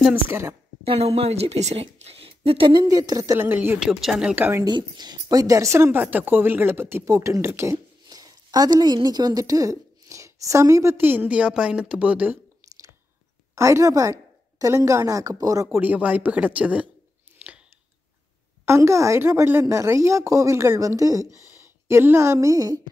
நமஸ்காரம். நான் உமா விஜய் பேசுகிறேன் இந்த தென்னிந்திய திருத்தலங்கள் யூடியூப் சேனலுக்காக வேண்டி போய் தரிசனம் பார்த்த கோவில்களை பற்றி போட்டுருக்கேன் அதில் இன்றைக்கி வந்துட்டு சமீபத்திய இந்தியா பயணத்து போது ஹைதராபாத் தெலுங்கானாவுக்கு போகக்கூடிய வாய்ப்பு கிடைச்சது. அங்கே ஹைதராபாத்தில் நிறையா கோவில்கள் வந்து எல்லாமே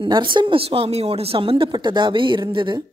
நரசிம்ம சுவாமியோட சம்மந்தப்பட்டதாகவே இருந்தது.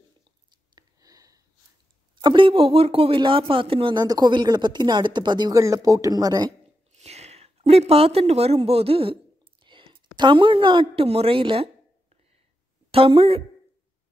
அப்படியே ஒவ்வொரு கோவிலாக பார்த்துன்னு வந்தேன் அந்த கோவில்களை பற்றி நான் அடுத்த பதிவுகளில் போட்டுன்னு வரேன். அப்படி பார்த்துட்டு வரும்போது தமிழ்நாட்டு முறையில் தமிழ்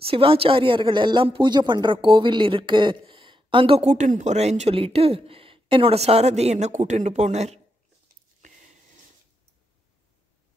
சிவாச்சாரியார்கள் எல்லாம் பூஜை பண்ணுற கோவில் இருக்குது அங்கே கூட்டுன்னு போகிறேன்னு சொல்லிட்டு என்னோடய சாரதி என்னை கூட்டுன்னு போனார்.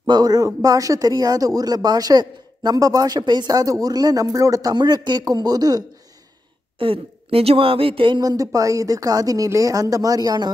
ஒரு பாஷை தெரியாத ஊரில் பாஷை நம்ம பாஷை பேசாத ஊரில் நம்மளோட தமிழை கேட்கும்போது நிஜமாகவே தேன் வந்து பாயுது காதினிலே. அந்த மாதிரியான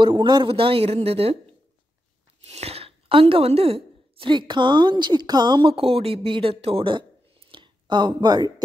ஒரு உணர்வு தான் இருந்தது. அங்கே வந்து ஸ்ரீ காஞ்சி காமகோடி பீடத்தோட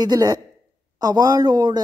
இதில் அவளோட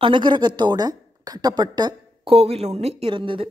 அனுகிரகத்தோட கட்டப்பட்ட கோவில் ஒன்று இருந்தது.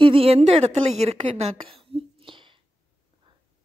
இது எந்த இடத்துல இருக்குன்னாக்க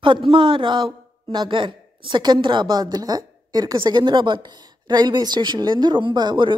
பத்மாராவ் நகர் செகந்திராபாத்தில் இருக்குது செகந்திராபாத் ரயில்வே ஸ்டேஷன்லேருந்து ரொம்ப ஒரு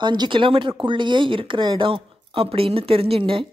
அஞ்சு கிலோமீட்டருக்குள்ளேயே இருக்கிற இடம் அப்படின்னு தெரிஞ்சுட்டேன்.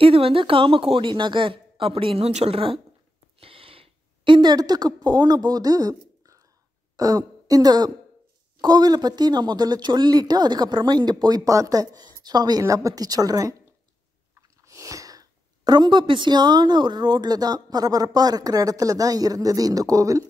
இது வந்து காமகோடி நகர் அப்படின்னு சொல்கிறேன் இந்த இடத்துக்கு போனபோது இந்த கோவிலை பற்றி நான் முதல்ல சொல்லிவிட்டு அதுக்கப்புறமா இங்கே போய் பார்த்தேன் சுவாமி எல்லாம் பற்றி சொல்கிறேன் ரொம்ப பிஸியான ஒரு ரோட்டில் தான் பரபரப்பாக இருக்கிற இடத்துல தான் இருந்தது இந்த கோவில்.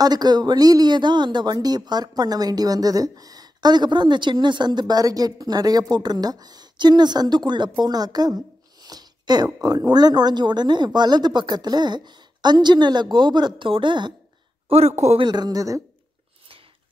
அதுக்கு வெளியிலேயே தான் அந்த வண்டியை பார்க் பண்ண வேண்டி வந்தது. அதுக்கப்புறம் அந்த சின்ன சந்து பேரிகேட் நிறைய போட்டிருந்தா சின்ன சந்துக்குள்ளே போனாக்க உள்ளே நுழைஞ்ச உடனே வலது பக்கத்தில் அஞ்சு நில கோபுரத்தோட ஒரு கோவில் இருந்தது.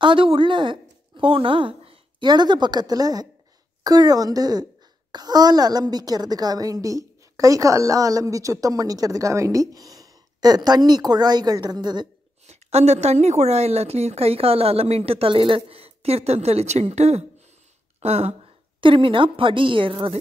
அது உள்ளே போனால் இடது பக்கத்தில் கீழே வந்து கால் அலம்பிக்கிறதுக்காக வேண்டி கை காலெலாம் அலம்பி சுத்தம் பண்ணிக்கிறதுக்காக வேண்டி தண்ணி குழாய்கள் இருந்தது. அந்த தண்ணி குழாய் எல்லாத்துலேயும் கை காலை அலமின்ட்டு தலையில் தீர்த்தம் தெளிச்சுன்ட்டு திரும்பினா படி ஏறுறது.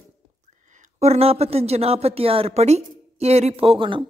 ஒரு நாற்பத்தஞ்சு நாற்பத்தி ஆறு படி ஏறி போகணும்.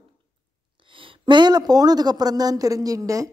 மேலே போனதுக்கப்புறம் தான் தெரிஞ்சுட்டேன்.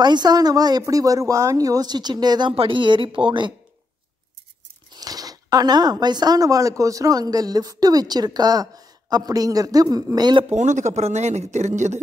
வயசானவா எப்படி வருவான்னு யோசிச்சுட்டே தான் படி ஏறி போனேன். ஆனால் வயசானவாளுக்கோசரம் அங்கே லிஃப்ட்டு வச்சுருக்கா அப்படிங்கிறது மேலே போனதுக்கப்புறம் தான் எனக்கு தெரிஞ்சது.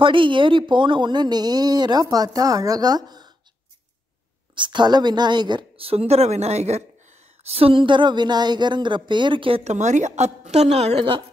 படி ஏறி போன உடனே நேராக பார்த்தா அழகாக ஸ்தல விநாயகர் சுந்தர விநாயகர் சுந்தர விநாயகருங்கிற பேருக்கு ஏற்ற மாதிரி அத்தனை அழகாக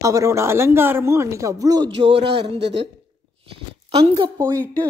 அவரோட அலங்காரமும் அன்றைக்கி அவ்வளோ ஜோராக இருந்தது. அங்கே போயிட்டு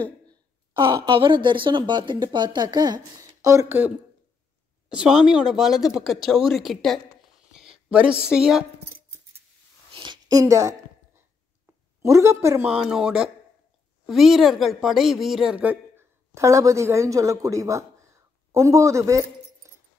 அவரை தரிசனம் பார்த்துட்டு பார்த்தாக்க அவருக்கு சுவாமியோட வலது பக்க சவுறு கிட்ட வரிசையாக இந்த முருகப்பெருமானோட வீரர்கள் படை வீரர்கள் தளபதிகள்னு சொல்லக்கூடியவா? ஒம்பது பேர்.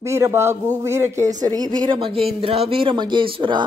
வீரபாகு வீரகேசரி வீரமகேந்திரா வீரமகேஸ்வரா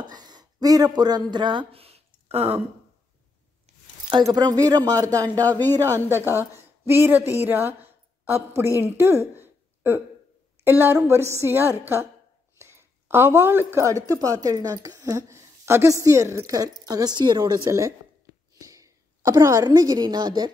வீரபுரந்திரா அதுக்கப்புறம் வீரமார்தாண்டா வீர அந்தகா வீரதீரா அப்படின்ட்டு எல்லாரும் வரிசையாக இருக்கா? அவளுக்கு அடுத்து பார்த்தேன்னாக்க அகஸ்தியர் இருக்கார் அகஸ்தியரோட சிலை. அப்புறம் அருணகிரிநாதர்.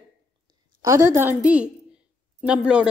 அதை தாண்டி நம்மளோட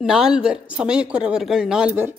நால்வர் சமயக்குறவர்கள் நால்வர்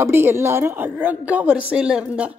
அப்படி எல்லாரும் அழகாக வரிசையில் இருந்தால்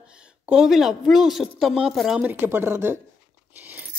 கோவில் அவ்வளோ சுத்தமாக பராமரிக்கப்படுறது.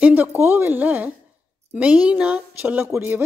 இந்த கோவிலில் மெயினாக சொல்லக்கூடியவ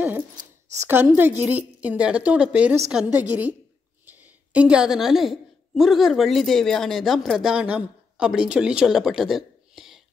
ஸ்கந்தகிரி இந்த இடத்தோட பேர் ஸ்கந்தகிரி. இங்கே அதனால் முருகர் வள்ளி தேவியானே தான் பிரதானம் அப்படின்னு சொல்லி சொல்லப்பட்டது.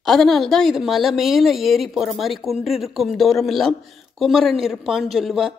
அதனால தான் இது மலை மேலே ஏறி போகிற மாதிரி குன்று இருக்கும் தூரம் எல்லாம் குமரன் இருப்பான்னு சொல்லுவாள்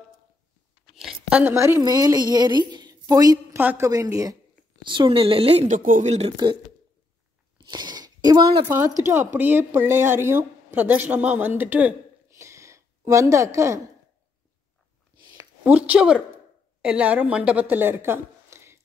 அந்த மாதிரி மேலே ஏறி போய் பார்க்க வேண்டிய சூழ்நிலையில் இந்த கோவில் இருக்குது இவாளை பார்த்துட்டு அப்படியே பிள்ளையாரையும் பிரதர்ஷனமாக வந்துட்டு வந்தாக்க உற்சவர் எல்லாரும் மண்டபத்தில் இருக்கா.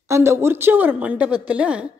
அந்த உற்சவர் மண்டபத்தில்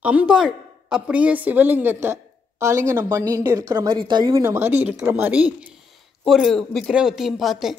அம்பாள் அப்படியே சிவலிங்கத்தை ஆலிங்கனம் பண்ணிட்டு இருக்கிற மாதிரி தழுவின மாதிரி இருக்கிற மாதிரி ஒரு விக்கிரகத்தையும் பார்த்தேன்.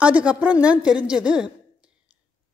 அதுக்கப்புறம் தான் தெரிஞ்சது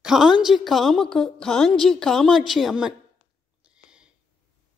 காஞ்சி காமக்கு காஞ்சி காமாட்சி அம்மன்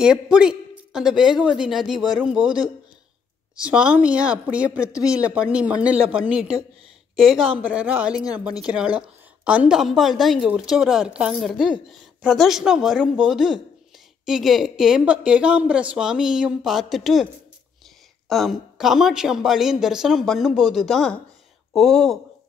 எப்படி அந்த வேகவதி நதி வரும்போது சுவாமியை அப்படியே பிருத்வியில் பண்ணி மண்ணில் பண்ணிட்டு ஏகாம்பரரை ஆலிங்கனம் பண்ணிக்கிறாளோ அந்த அம்பாள் தான் இங்கே உற்சவராக இருக்காங்கிறது பிரதர்ஷனம் வரும்போது இங்கே ஏம்ப ஏகாம்பர சுவாமியையும் பார்த்துட்டு ஆம், காமாட்சி அம்பாளையும் தரிசனம் பண்ணும்போது தான் ஓ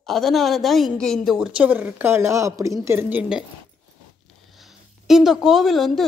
அதனால தான் இங்கே இந்த உற்சவர் இருக்காளா அப்படின்னு தெரிஞ்சுட்டேன். இந்த கோவில் வந்து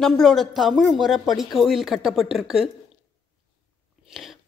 நம்மளோட தமிழ் முறைப்படி கோவில் கட்டப்பட்டிருக்கு.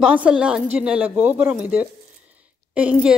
வாசலில் அஞ்சு நில கோபுரம் இது. இங்கே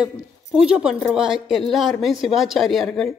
பூஜை பண்ணுறவா எல்லாருமே சிவாச்சாரியார்கள்.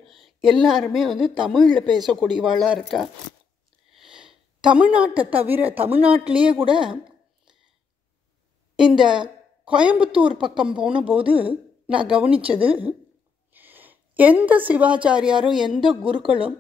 எல்லாருமே வந்து தமிழில் பேசக்கூடியவாளாக இருக்கா? தமிழ்நாட்டை தவிர தமிழ்நாட்டிலேயே கூட இந்த கோயம்புத்தூர் பக்கம் போனபோது நான் கவனித்தது எந்த சிவாச்சாரியாரும் எந்த குருக்களும்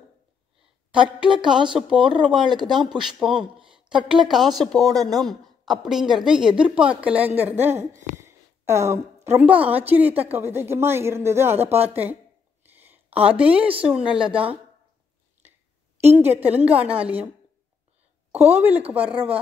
தட்டில் காசு போடுறவாளுக்கு தான் புஷ்பம் தட்டில் காசு போடணும் அப்படிங்கிறத எதிர்பார்க்கலைங்கிறத ரொம்ப ஆச்சரியத்தக்க விதமாக இருந்தது அதை பார்த்தேன். அதே சூழ்நிலை தான் இங்கே தெலுங்கானாலையும். கோவிலுக்கு வர்றவா?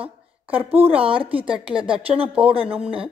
கற்பூர ஆர்த்தி தட்டில் தட்சணை போடணும்னு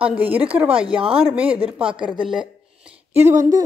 அங்கே இருக்கிறவா யாருமே எதிர்பார்க்கறதில்ல. இது வந்து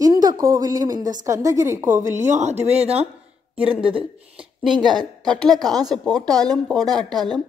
இந்த கோவிலையும் இந்த ஸ்கந்தகிரி கோவில்லையும் அதுவே தான் இருந்தது. நீங்கள் தட்டில் காசு போட்டாலும் போடாட்டாலும்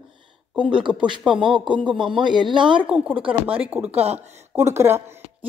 உங்களுக்கு புஷ்பமோ குங்குமமோ எல்லாருக்கும் கொடுக்குற மாதிரி கொடுக்கா கொடுக்குறா.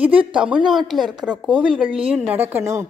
இது தமிழ்நாட்டில் இருக்கிற கோவில்கள்லேயும் நடக்கணும்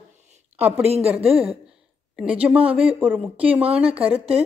அப்படிங்கிறது நிஜமாகவே ஒரு முக்கியமான கருத்து.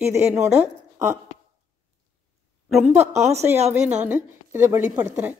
இது என்னோட ஆ, ரொம்ப ஆசையாகவே நான் இதை வெளிப்படுத்துகிறேன்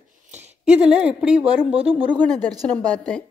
இதில் இப்படி வரும்போது முருகனை தரிசனம் பார்த்தேன்.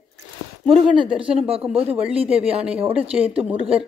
முருகனை தரிசனம் பார்க்கும்போது வள்ளி தேவி ஆணையோடு சேர்த்து முருகர்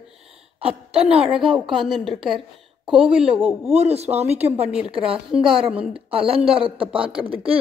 அத்தனை அழகாக உட்கார்ந்துட்டுருக்கார் கோவிலில் ஒவ்வொரு சுவாமிக்கும் பண்ணியிருக்கிற அலங்காரம் வந்து அலங்காரத்தை பார்க்குறதுக்கு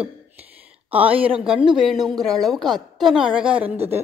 ஆயிரம் கண்ணு வேணுங்கிற அளவுக்கு அத்தனை அழகாக இருந்தது.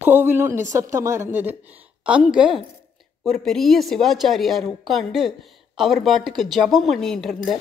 கோவிலும் நிசப்தமாக இருந்தது. அங்கே ஒரு பெரிய சிவாச்சாரியார் உட்காந்து அவர் பாட்டுக்கு ஜபம் பண்ணிட்டு இருந்தார்.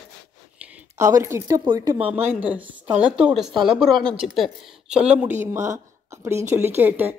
அவர்கிட்ட போயிட்டு மாமா இந்த ஸ்தலத்தோட ஸ்தல புராணம் சித்த சொல்ல முடியுமா? அப்படின்னு சொல்லி கேட்டேன்.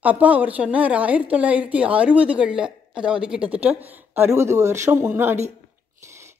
அப்போ அவர் சொன்னார் ஆயிரத்தி தொள்ளாயிரத்தி அறுபதுகளில் அதாவது கிட்டத்தட்ட அறுபது வருஷம் முன்னாடி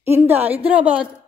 இந்த ஹைதராபாத்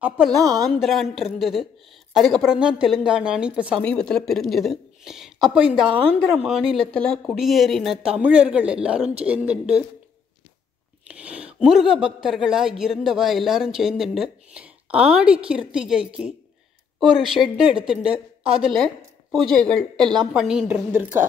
அப்போல்லாம் ஆந்திரான்ட்டு இருந்தது. அதுக்கப்புறம் தான் தெலுங்கானான்னு இப்போ சமீபத்தில் பிரிஞ்சது. அப்போ இந்த ஆந்திர மாநிலத்தில் குடியேறின தமிழர்கள் எல்லாரும் சேர்ந்துண்டு முருக பக்தர்களாக இருந்தவா எல்லாரும் சேர்ந்துண்டு ஆடி கிருத்திகைக்கு ஒரு ஷெட் எடுத்துட்டு அதில் பூஜைகள் எல்லாம் பண்ணிட்டு இருந்திருக்கா.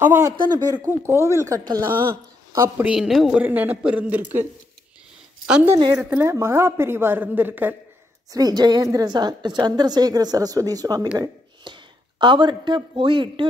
அவன் அத்தனை பேருக்கும் கோவில் கட்டலாம் அப்படின்னு ஒரு நினப்பு இருந்திருக்கு. அந்த நேரத்தில் மகாபிரிவா இருந்திருக்கார். ஸ்ரீ ஜெயேந்திர ச சந்திரசேகர சரஸ்வதி சுவாமிகள் அவர்கிட்ட போயிட்டு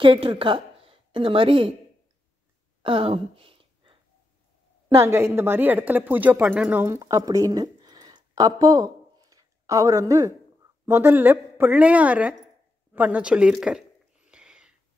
கேட்டிருக்கா இந்த மாதிரி நாங்கள் இந்த மாதிரி இடத்துல பூஜை பண்ணணும் அப்படின்னு. அப்போது அவர் வந்து முதல்ல பிள்ளையாரை பண்ண சொல்லியிருக்கார்.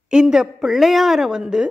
இந்த பிள்ளையாரை வந்து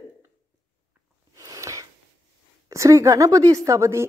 ஸ்ரீ கணபதி ஸ்தபதி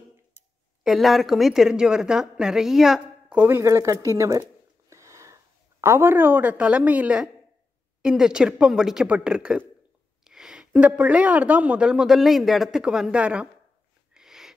எல்லாருக்குமே தெரிஞ்சவர் தான். நிறையா கோவில்களை கட்டினவர். அவரோட தலைமையில் இந்த சிற்பம் வடிக்கப்பட்டிருக்கு. இந்த பிள்ளையார் தான் முதல் முதல்ல இந்த இடத்துக்கு வந்தாராம்.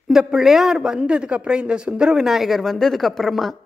இந்த பிள்ளையார் வந்ததுக்கப்புறம் இந்த சுந்தர விநாயகர் வந்ததுக்கப்புறமா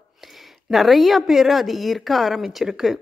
நிறையா பேர் அது ஈர்க்க ஆரம்பிச்சிருக்கு.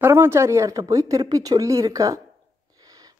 பரமாச்சாரியார்கிட்ட போய் திருப்பி சொல்லியிருக்கா.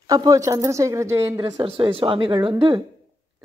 அப்போது சந்திரசேகர ஜெயேந்திர சரஸ்வதி சுவாமிகள் வந்து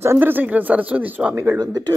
சந்திரசேகர சரஸ்வதி சுவாமிகள் வந்துட்டு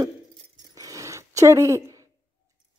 சரி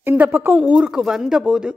இந்த பக்கம் ஊருக்கு வந்தபோது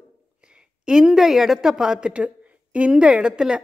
இந்த இடத்த பார்த்துட்டு இந்த இடத்துல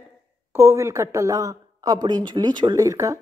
கோவில் கட்டலாம் அப்படின்னு சொல்லி சொல்லியிருக்கா.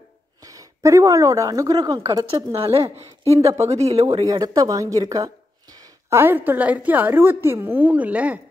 பெரிவாளோட அனுகிரகம் கிடச்சதுனால இந்த பகுதியில் ஒரு இடத்த வாங்கியிருக்கா. ஆயிரத்தி தொள்ளாயிரத்தி அறுபத்தி மூணில்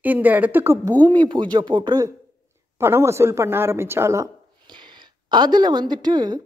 இந்த இடத்துக்கு பூமி பூஜை போட்டு பணம் வசூல் பண்ண ஆரம்பித்தாலாம் அதில் வந்துட்டு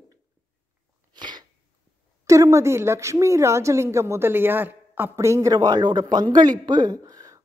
திருமதி லக்ஷ்மி ராஜலிங்க முதலியார் அப்படிங்கிறவாளோட பங்களிப்பு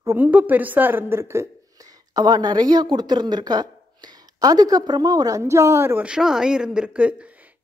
ரொம்ப பெருசாக இருந்திருக்கு. அவள் நிறையா கொடுத்துருந்துருக்கா. அதுக்கப்புறமா ஒரு அஞ்சாறு வருஷம் ஆகியிருந்திருக்கு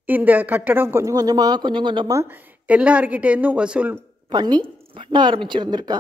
இந்த கட்டடம் கொஞ்சம் கொஞ்சமாக கொஞ்சம் கொஞ்சமாக எல்லார்கிட்டேருந்தும் வசூல் பண்ணி பண்ண ஆரம்பிச்சிருந்துருக்கா.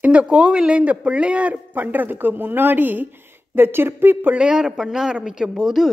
இந்த கோவிலில் இந்த பிள்ளையார் பண்ணுறதுக்கு முன்னாடி இந்த சிற்பி பிள்ளையாரை பண்ண ஆரம்பிக்கும் போது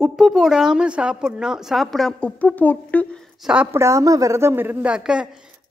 உப்பு போடாமல் சாப்பிட்ணும் சாப்பிடாம உப்பு போட்டு சாப்பிடாம விரதம் இருந்தாக்க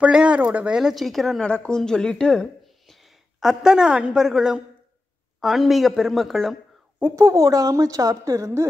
பிள்ளையாரோட வேலை சீக்கிரம் நடக்கும்னு சொல்லிட்டு அத்தனை அன்பர்களும் ஆன்மீக பெருமக்களும் உப்பு போடாமல் சாப்பிட்டு இருந்து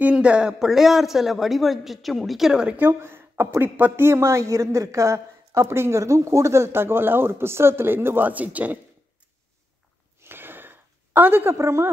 இந்த பிள்ளையார் சிலை வடிவமைச்சு முடிக்கிற வரைக்கும் அப்படி பத்தியமாக இருந்திருக்கா அப்படிங்கிறதும் கூடுதல் தகவலாக ஒரு புஸ்தகத்துலேருந்து வாசித்தேன் அதுக்கப்புறமா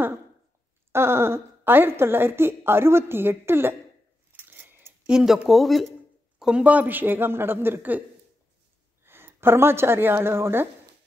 ஆயிரத்தி தொள்ளாயிரத்தி அறுபத்தி எட்டில் இந்த கோவில் கும்பாபிஷேகம் நடந்திருக்கு. பரமாச்சாரியாளரோட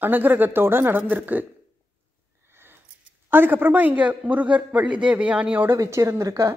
அனுகிரகத்தோட நடந்திருக்கு. அதுக்கப்புறமா இங்கே முருகர் வள்ளி தேவயானியோட வச்சிருந்திருக்கா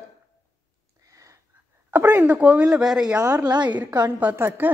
அப்புறம் இந்த கோவிலில் வேறு யாரெல்லாம் இருக்கான்னு பார்த்தாக்க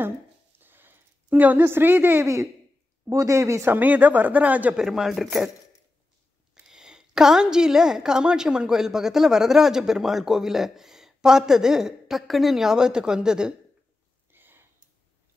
இங்கே வந்து ஸ்ரீதேவி பூதேவி சமேத வரதராஜ பெருமாள் இருக்கார். காஞ்சியில் காமாட்சி அம்மன் கோயில் பக்கத்தில் வரதராஜ பெருமாள் கோவிலை பார்த்தது டக்குன்னு ஞாபகத்துக்கு வந்தது.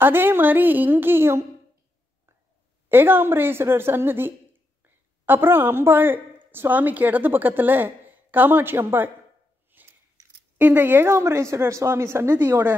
அதே மாதிரி இங்கேயும் ஏகாம்பரேஸ்வரர் சன்னதி அப்புறம் அம்பாள் சுவாமிக்கு இடது பக்கத்தில் காமாட்சி அம்பாள். இந்த ஏகாம்பரேஸ்வரர் சுவாமி சன்னதியோட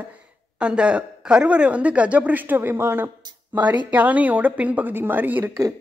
அந்த கருவறை வந்து கஜபிருஷ்ட விமானம் மாதிரி யானையோட பின்பகுதி மாதிரி இருக்குது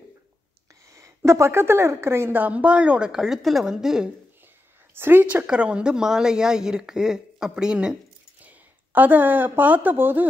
இந்த பக்கத்தில் இருக்கிற இந்த அம்பாளோட கழுத்தில் வந்து ஸ்ரீசக்கரம் வந்து மாலையாக இருக்குது அப்படின்னு. அதை பார்த்தபோது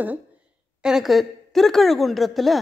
எனக்கு திருக்கழுகுன்றத்தில்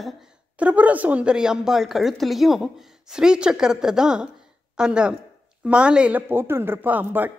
திரிபுர சுந்தரி அம்பாள் கழுத்துலேயும் ஸ்ரீசக்கரத்தை தான் அந்த மாலையில் போட்டுருப்பா அம்பாள்.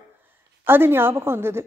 அது ஞாபகம் வந்தது.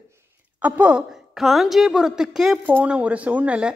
அப்போது காஞ்சிபுரத்துக்கே போன ஒரு சூழ்நிலை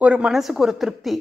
ஒரு மனசுக்கு ஒரு திருப்தி.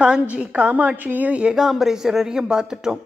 காஞ்சி காமாட்சியும் ஏகாம்பரேஸ்வரரையும் பார்த்துட்டோம்.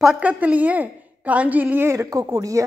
பக்கத்துலேயே காஞ்சியிலேயே இருக்கக்கூடிய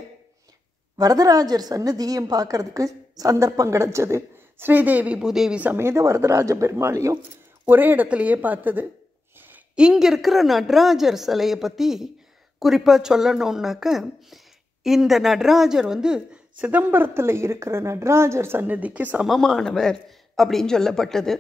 வரதராஜர் சன்னதியும் பார்க்கறதுக்கு சந்தர்ப்பம் கிடச்சது. ஸ்ரீதேவி பூதேவி சமேத வரதராஜ பெருமாளையும் ஒரே இடத்துலையே பார்த்தது. இங்கே இருக்கிற நடராஜர் சிலையை பற்றி குறிப்பாக சொல்லணுன்னாக்க இந்த நடராஜர் வந்து சிதம்பரத்தில் இருக்கிற நடராஜர் சன்னதிக்கு சமமானவர் அப்படின்னு சொல்லப்பட்டது.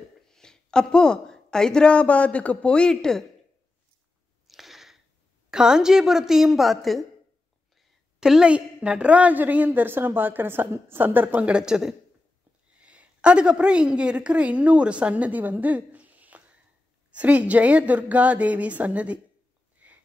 அப்போது ஹைதராபாத்துக்கு போயிட்டு காஞ்சிபுரத்தையும் பார்த்து தில்லை நடராஜரையும் தரிசனம் பார்க்குற சந் சந்தர்ப்பம் கிடச்சிது. அதுக்கப்புறம் இங்கே இருக்கிற இன்னும் ஒரு சன்னதி வந்து ஸ்ரீ ஜெய துர்கா தேவி சன்னதி.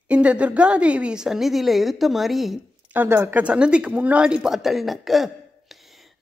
இந்த துர்காதேவி சந்நிதியில் எழுத்த மாதிரி அந்த க- சன்னதிக்கு முன்னாடி பார்த்தல்னாக்க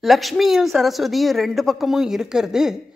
லக்ஷ்மியும் சரஸ்வதியும் ரெண்டு பக்கமும் இருக்கிறது.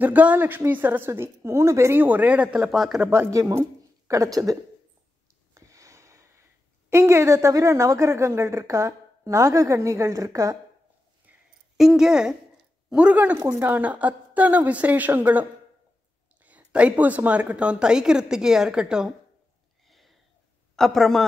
துர்காலட்சுமி சரஸ்வதி மூணு பேரையும் ஒரே இடத்துல பார்க்குற பாக்கியமும் கிடச்சிது. இங்கே இதை தவிர நவகிரகங்கள் இருக்கா? நாககன்னிகள் இருக்கா? இங்கே முருகனுக்கு உண்டான அத்தனை விசேஷங்களும் தைப்பூசமாக இருக்கட்டும் தைக்கிருத்திகையாக இருக்கட்டும் அப்புறமா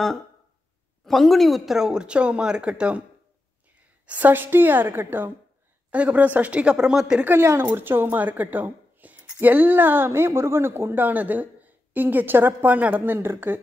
பங்குனி உத்திர உற்சவமாக இருக்கட்டும் சஷ்டியாக இருக்கட்டும் அதுக்கப்புறம் சஷ்டிக்கு அப்புறமா திருக்கல்யாண உற்சவமாக இருக்கட்டும். எல்லாமே முருகனுக்கு உண்டானது இங்கே சிறப்பாக நடந்துட்டுருக்கு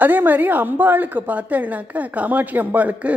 அதே மாதிரி அம்பாளுக்கு பார்த்தேன்னாக்கா காமாட்சி அம்பாளுக்கு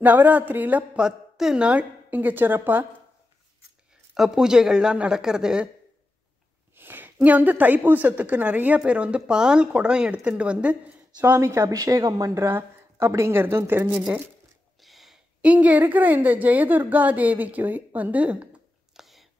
நவராத்திரியில் பத்து நாள் இங்கே சிறப்பாக பூஜைகள்லாம் நடக்கிறது. இங்கே வந்து தைப்பூசத்துக்கு நிறைய பேர் வந்து பால் குடம் எடுத்துட்டு வந்து சுவாமிக்கு அபிஷேகம் பண்ணுறா அப்படிங்கிறதும் தெரிஞ்சுட்டேன் இங்கே இருக்கிற இந்த ஜெயதுர்கா தேவிக்கு வந்து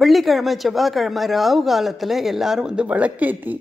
வெள்ளிக்கிழமை செவ்வாய்க்கிழமை ராகு காலத்தில் எல்லாரும் வந்து விளக்கேத்தி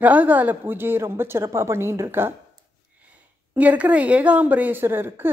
ராகுகால பூஜையை ரொம்ப சிறப்பாக பண்ணின்னு இருக்கா இங்கே இருக்கிற ஏகாம்பரேஸ்வரருக்கு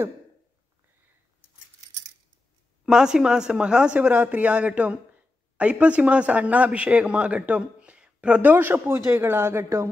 மாசி மாத மகா சிவராத்திரி ஆகட்டும் ஐப்பசி மாத அண்ணாபிஷேகமாகட்டும் பிரதோஷ பூஜைகளாகட்டும்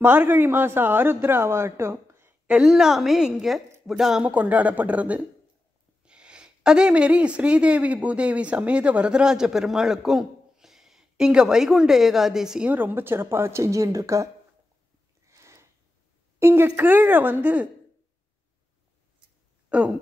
மார்கழி மாதம் ஆருத்ராவாகட்டும் எல்லாமே இங்கே விடாமல் கொண்டாடப்படுறது. அதேமாரி ஸ்ரீதேவி பூதேவி சமேத வரதராஜ பெருமாளுக்கும் இங்கே வைகுண்ட ஏகாதசியும் ரொம்ப சிறப்பாக செஞ்சுன்னு இருக்கா இங்கே கீழே வந்து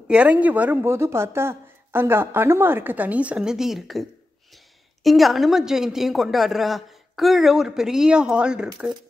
இறங்கி வரும்போது பார்த்தா அங்கே அனுமாருக்கு தனி சன்னதி இருக்குது இங்கே அனும ஜெயந்தியும் கொண்டாடுறா. கீழே ஒரு பெரிய ஹால் இருக்குது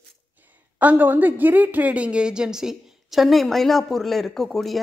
அங்கே வந்து கிரி ட்ரேடிங் ஏஜென்சி சென்னை மயிலாப்பூரில் இருக்கக்கூடிய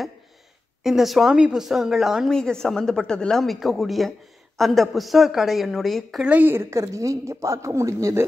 இந்த சுவாமி புஸ்தகங்கள் ஆன்மீக சம்மந்தப்பட்டதெல்லாம் விற்கக்கூடிய அந்த புஸ்தக கடை என்னுடைய கிளை இருக்கிறதையும் இங்கே பார்க்க முடிஞ்சது.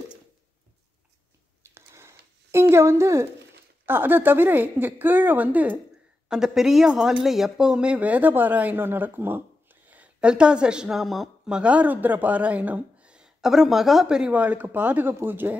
இங்கே வந்து அதை தவிர இங்கே கீழே வந்து அந்த பெரிய ஹாலில் எப்போவுமே வேத பாராயணம் நடக்குமா? லலிதா சஷ்ணாமா மகாருத்ர பாராயணம் அப்புறம் மகா பெரிவாளுக்கு பாதுக பூஜை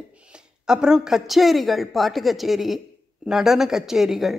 அப்புறம் கச்சேரிகள் பாட்டு கச்சேரி நடன கச்சேரிகள்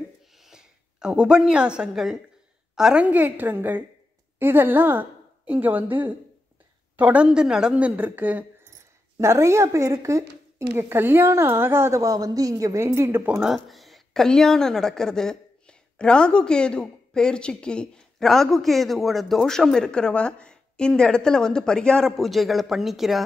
உபன்யாசங்கள் அரங்கேற்றங்கள். இதெல்லாம் இங்கே வந்து தொடர்ந்து நடந்துட்டுருக்கு நிறையா பேருக்கு இங்கே கல்யாணம் ஆகாதவா வந்து இங்கே வேண்டிட்டு போனால் கல்யாணம் நடக்கிறது. ராகு கேது பேர்ச்சிக்கு ராகு கேதுவோட தோஷம் இருக்கிறவா இந்த இடத்துல வந்து பரிகார பூஜைகளை பண்ணிக்கிறா.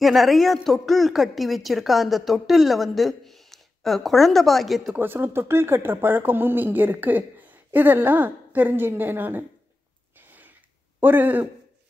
இங்கே நிறைய தொட்டில் கட்டி வச்சுருக்கா. அந்த தொட்டிலில் வந்து குழந்த பாகியத்துக்கோசரம் பாக்கியத்துக்கோசரம் தொட்டில் கட்டுற பழக்கமும் இங்கே இருக்குது இதெல்லாம் தெரிஞ்சுட்டேன் நான். ஒரு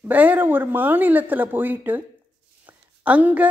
வேற ஒரு மாநிலத்தில் போயிட்டு அங்கே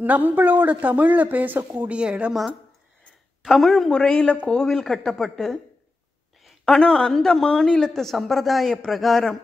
நம்மளோட தமிழில் பேசக்கூடிய இடமா தமிழ் முறையில் கோவில் கட்டப்பட்டு ஆனால் அந்த மாநிலத்து சம்பிரதாய பிரகாரம்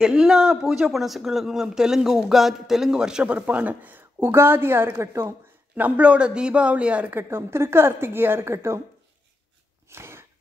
எல்லா பூஜை புனசுகளும் தெலுங்கு உகாதி தெலுங்கு வருஷப்பிறப்பான உகாதியாக இருக்கட்டும் நம்மளோட தீபாவளியாக இருக்கட்டும் திருக்கார்த்திகையாக இருக்கட்டும்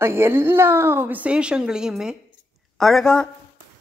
எல்லா விசேஷங்களையுமே அழகாக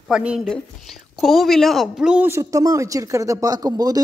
பண்ணிண்டு கோவிலை அவ்வளோ சுத்தமாக வச்சுருக்கிறத பார்க்கும்போது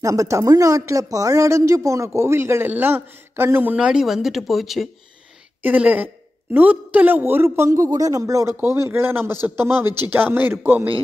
நம்ம தமிழ்நாட்டில் பாழடைஞ்சு போன கோவில்கள் எல்லாம் கண்ணு முன்னாடி வந்துட்டு போச்சு. இதில் நூற்றில் ஒரு பங்கு கூட நம்மளோட கோவில்களை நம்ம சுத்தமாக வச்சுக்காமல் இருக்கோமே.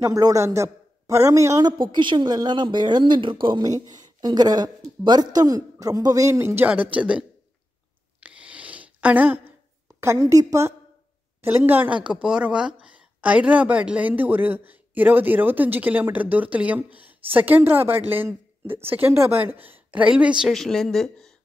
நம்மளோட அந்த பழமையான பொக்கிஷங்கள் எல்லாம் நம்ம இழந்துட்டுருக்கோமேங்கிற வருத்தம் ரொம்பவே நெஞ்சு அடைச்சது. ஆனால் கண்டிப்பாக தெலுங்கானாக்கு போகிறவா ஹைதராபாட்லேருந்து ஒரு இருபது இருபத்தஞ்சி கிலோமீட்டர் தூரத்துலேயும் செகண்ட்ராபாட்லேருந்து செகண்ட்ராபாட் ரயில்வே ஸ்டேஷன்லேருந்து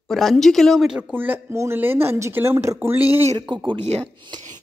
ஒரு அஞ்சு கிலோமீட்டருக்குள்ளே மூணுலேருந்து அஞ்சு கிலோமீட்டருக்குள்ளேயே இருக்கக்கூடிய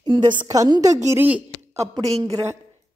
இந்த ஸ்கந்தகிரி அப்படிங்கிற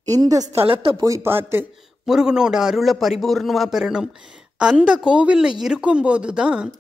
இந்த ஸ்தலத்தை போய் பார்த்து முருகனோட அருளை பரிபூர்ணமாக பெறணும். அந்த கோவிலில் இருக்கும்போது தான்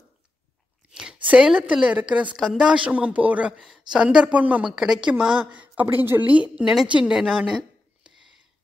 சேலத்தில் இருக்கிற ஸ்கந்தாசிரமம் போகிற சந்தர்ப்பம் நமக்கு கிடைக்குமா அப்படின்னு சொல்லி நினச்சிட்டேன் நான்.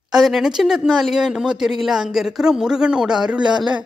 அது நினச்சினதுனாலேயோ என்னமோ தெரியல. அங்கே இருக்கிற முருகனோட அருளால்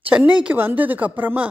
சென்னைக்கு வந்ததுக்கப்புறமா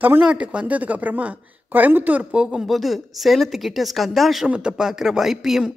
தமிழ்நாட்டுக்கு வந்ததுக்கப்புறமா கோயம்புத்தூர் போகும்போது சேலத்துக்கிட்ட ஸ்கந்தாசிரமத்தை பார்க்குற வாய்ப்பையும்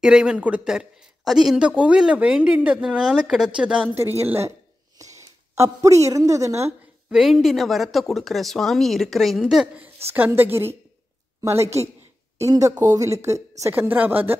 இறைவன் கொடுத்தார். அது இந்த கோவிலில் வேண்டின்றதுனால கிடைச்சதான்னு தெரியல. அப்படி இருந்ததுன்னா வேண்டின வரத்தை கொடுக்குற சுவாமி இருக்கிற இந்த ஸ்கந்தகிரி மலைக்கு இந்த கோவிலுக்கு செகந்திராபாத்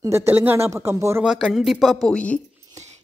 இந்த தெலுங்கானா பக்கம் போகிறவா கண்டிப்பாக போய்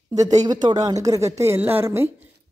இந்த தெய்வத்தோட அனுகிரகத்தை எல்லாருமே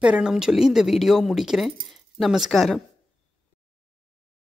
பெறணும்னு சொல்லி இந்த வீடியோ முடிக்கிறேன். நமஸ்காரம்.